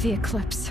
the Eclipse.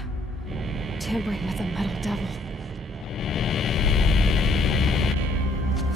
Tampering with a metal devil.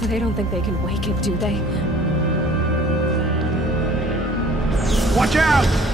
They don't think they can wake it, do they? Watch out!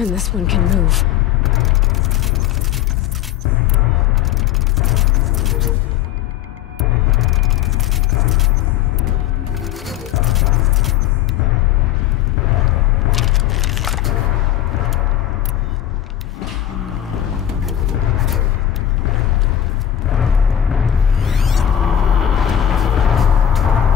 And this one can move.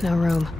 No room.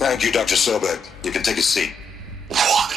Thank you, Dr. Sobeck. You can take a seat. What?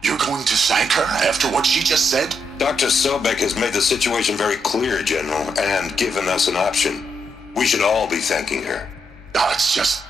You're going to thank her after what she just said? Dr. Sobeck has made the situation very clear, General, and given us an option. We should all be thanking her. Oh, it's just.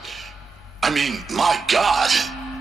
I mean, my God.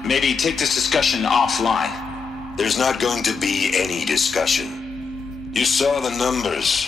Maybe take this discussion offline. There's not going to be any discussion. You saw the numbers.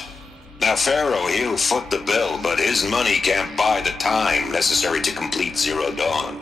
Now, Faro, he'll foot the bill, but his money can't buy the time necessary to complete Zero Dawn.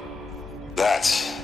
That